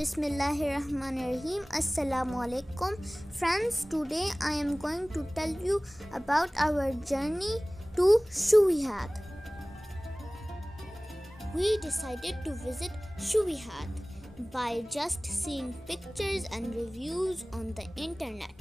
Bismillahirrahmanirrahim. Assalamu alaikum. Friends, today I am going to tell you about our journey to Shuweihat. We decided to visit Shuweihat by just seeing pictures and reviews on the internet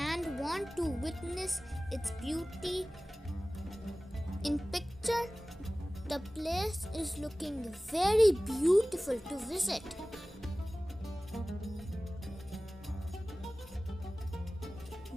and want to witness its beauty in picture the place is looking very beautiful to visit.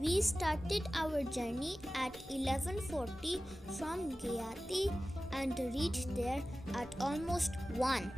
We started our journey at 11:40 from Ghayathi and reached there at almost 1.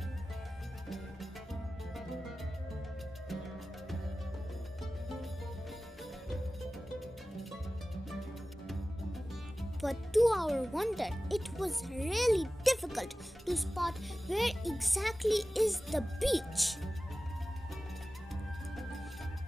But to our wonder, it was really difficult to spot where exactly is the beach.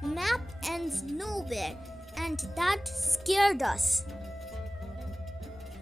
Map ends nowhere, and that scared us.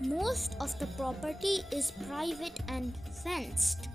Most of the property is private and fenced.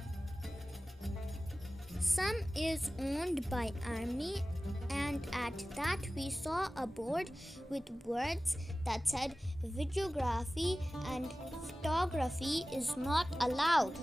Some is owned by army and at that we saw a board with words that said videography and photography is not allowed.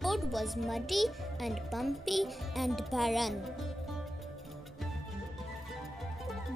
The road was muddy and bumpy and barren.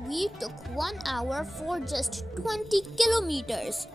We took one hour for just 20 kilometers.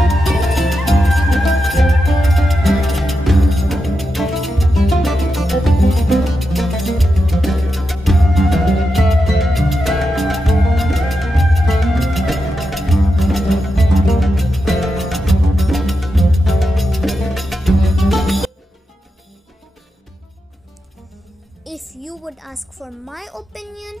Would ask for my opinion,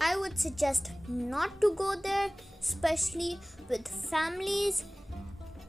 I would suggest not to go there, especially with families,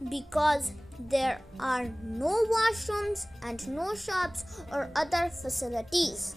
because there are no washrooms and no shops or other facilities.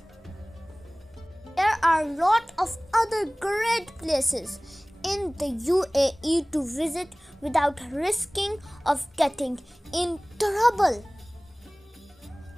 There are a lot of other great places in the UAE to visit without risking of getting in trouble.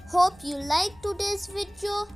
Hope you liked today's video.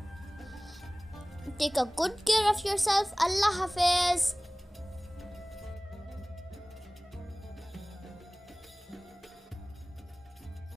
Take a good care of yourself. Allah Hafiz.